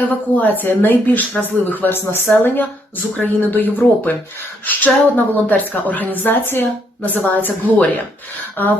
Евакуація найбільш вразливих верст населення з України до Європи. Ще одна волонтерська організація називається Глорія.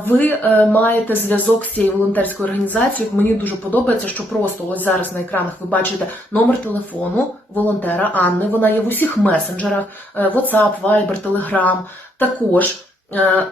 Ви е, маєте зв'язок з цією волонтерською організацією. Мені дуже подобається, що просто ось зараз на екранах ви бачите номер телефону волонтера Анни. Вона є в усіх месенджерах: е, WhatsApp, Viber, Telegram. Також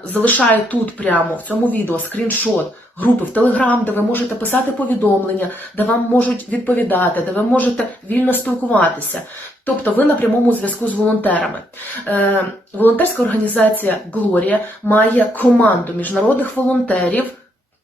залишаю тут прямо в цьому відео скріншот групи в Телеграм, де ви можете писати повідомлення, де вам можуть відповідати, де ви можете вільно спілкуватися. Тобто ви на прямому зв'язку з волонтерами. Е, волонтерська організація Глорія має команду міжнародних волонтерів.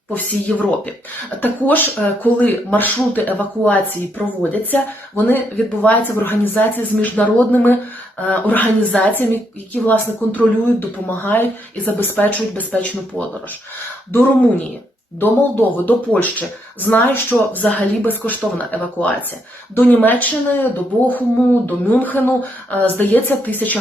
По всій Європі. Також, е, коли маршрути евакуації проводяться, вони відбуваються в організації з міжнародними е, організаціями, які власне контролюють, допомагають і забезпечують безпечну подорож. До Румунії, до Молдови, до Польщі знаю, що взагалі безкоштовна евакуація. До Німеччини, до Бохуму, до Мюнхену е, здається, тисяча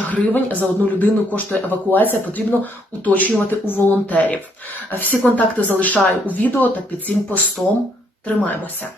гривень за одну людину коштує евакуація. Потрібно уточнювати у волонтерів. Е, Всі контакти залишаю у відео та під цим постом. Тримаємося.